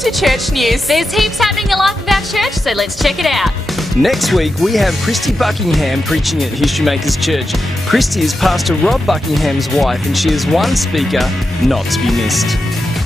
to church news. There's heaps happening in the life of our church, so let's check it out. Next week, we have Christy Buckingham preaching at History Makers Church. Christy is Pastor Rob Buckingham's wife, and she is one speaker not to be missed.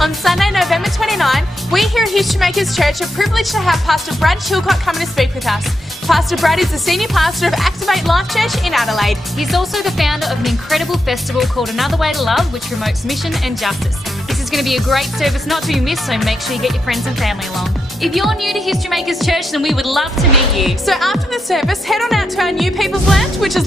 On Sunday, November 29, we here at History Makers Church are privileged to have Pastor Brad Chilcott coming to speak with us. Pastor Brad is the senior pastor of Activate Life Church in Adelaide. He's also the founder of an incredible festival called Another Way to Love, which promotes mission and justice. Is going to be a great service not to be missed, so make sure you get your friends and family along. If you're new to History Makers Church, then we would love to meet you. So after the service, head on out to our New People's Lounge, which is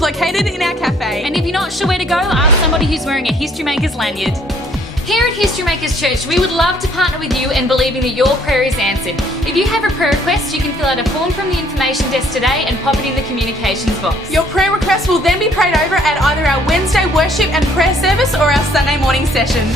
located in our cafe. And if you're not sure where to go, ask somebody who's wearing a History Makers lanyard. Here at History Makers Church, we would love to partner with you in believing that your prayer is answered. If you have a prayer request, you can fill out a form from the information desk today and pop it in the communications box. Your prayer request will then be prayed over at either our Wednesday worship and prayer service or our Sunday morning session.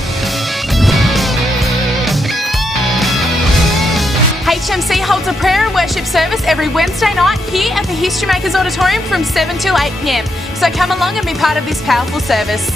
HMC holds a prayer and worship service every Wednesday night here at the History Makers Auditorium from 7 till 8 pm. So come along and be part of this powerful service.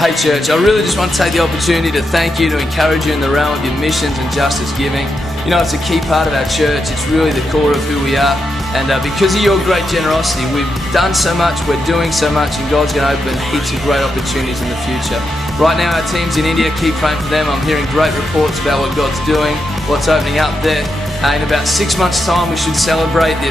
Hey church, I really just want to take the opportunity to thank you, to encourage you in the realm of your missions and justice giving. You know, it's a key part of our church, it's really the core of who we are. And uh, because of your great generosity, we've done so much, we're doing so much, and God's going to open heaps of great opportunities in the future. Right now, our team's in India, keep praying for them. I'm hearing great reports about what God's doing, what's opening up there. Uh, in about six months' time, we should celebrate the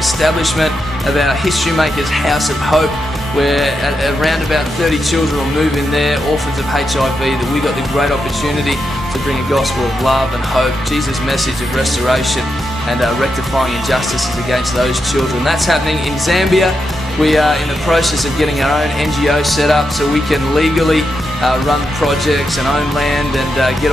establishment of our History Makers House of Hope where around about 30 children will move in there, orphans of HIV, that we got the great opportunity to bring a gospel of love and hope, Jesus' message of restoration and uh, rectifying injustices against those children. That's happening in Zambia. We are in the process of getting our own NGO set up so we can legally uh, run projects and own land and uh, get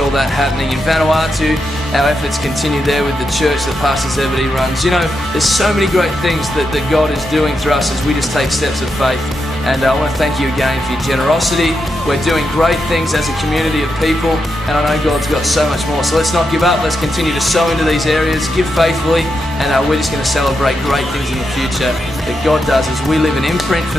all that happening. In Vanuatu, our efforts continue there with the church that Pastor Zebedee runs. You know, there's so many great things that, that God is doing through us as we just take steps of faith. And uh, I want to thank you again for your generosity. We're doing great things as a community of people, and I know God's got so much more. So let's not give up. Let's continue to sow into these areas, give faithfully, and uh, we're just going to celebrate great things in the future that God does as we live an imprint for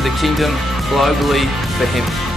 the kingdom globally for Him.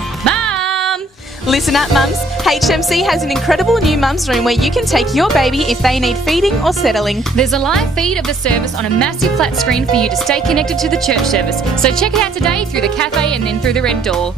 Listen up, mums. HMC has an incredible new mum's room where you can take your baby if they need feeding or settling. There's a live feed of the service on a massive flat screen for you to stay connected to the church service. So check it out today through the cafe and then through the red door.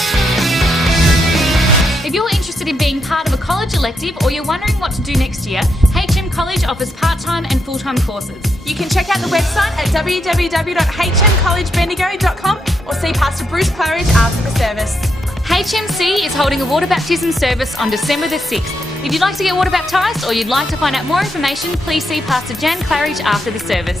If you're interested in being part of a college elective or you're wondering what to do next year, HM College offers part time and full time courses. You can check out the website at www.hmcollegebendigo.com or see Pastor Bruce Claridge after the service. HMC is holding a water baptism service on December the 6th. If you'd like to get water baptised or you'd like to find out more information, please see Pastor Jan Claridge after the service.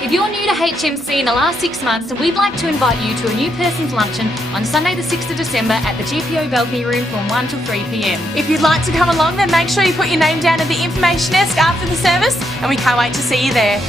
If you're new to HMC in the last six months, we'd like to invite you to a new person's luncheon on Sunday the 6th of December at the GPO balcony room from 1 till 3 pm. If you'd like to come along, then make sure you put your name down at the information desk after the service, and we can't wait to see you there.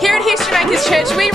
Here at History Makers Church, we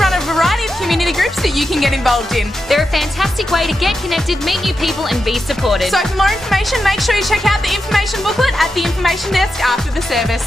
community groups that you can get involved in. They're a fantastic way to get connected, meet new people, and be supported. So, for more information, make sure you check out the information booklet at the information desk after the service.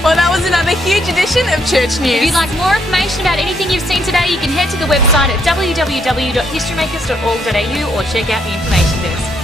Well, that was another huge edition of Church News. If you'd like more information about anything you've seen today, you can head to the website at www.historymakers.org.au or check out the information desk.